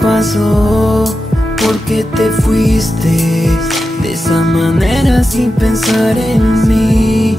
pasó? ¿Por qué te fuiste? De esa manera sin pensar en mí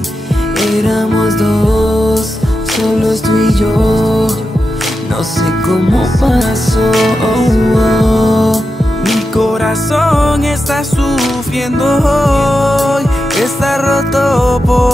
Éramos dos, solos tú y yo No sé cómo pasó. Mi corazón está sufriendo hoy Está roto por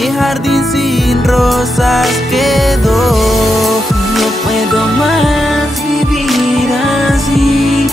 Mi jardín sin rosas quedó. No puedo más vivir así.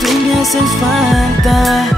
Tú me haces falta,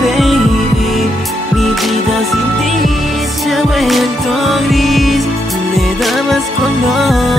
baby. Mi vida sin ti se ha vuelto gris. Le dabas color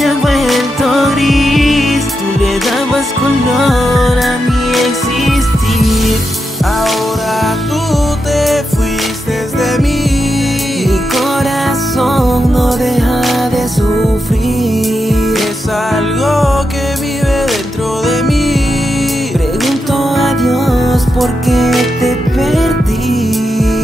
ti se ha vuelto gris. Tú le dabas color a mi existir. Ahora tú te fuiste de mí. Mi corazón no deja de sufrir. Es algo que vive dentro de mí. Pregunto a Dios por qué te perdí.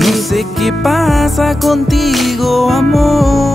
No sé qué pasa contigo amor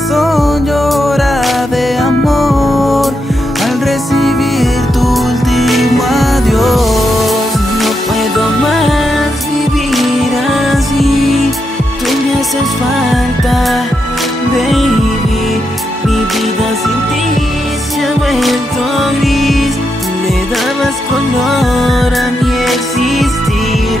le dabas color a mi existir.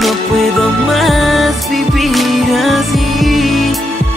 No puedo más vivir así.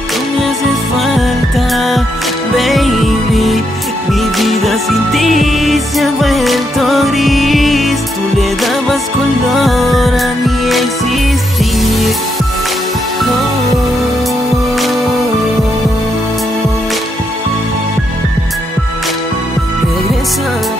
Tú me haces falta, baby. Mi vida sin ti se ha vuelto gris. Tú le dabas color a mi existir. Oh. Regresa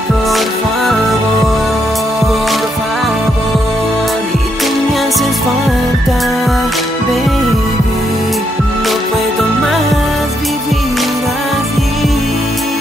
haces falta, baby. No puedo más vivir así.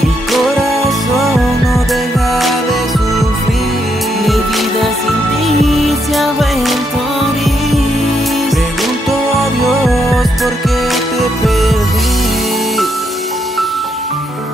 Mi corazón no deja de sufrir. Mi vida sin ti se ha vuelto gris. Pregunto a Dios por qué te perdí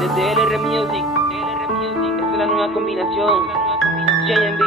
Desde LR Music, LR Music, es la nueva combinación. JMB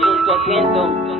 junto a Kento.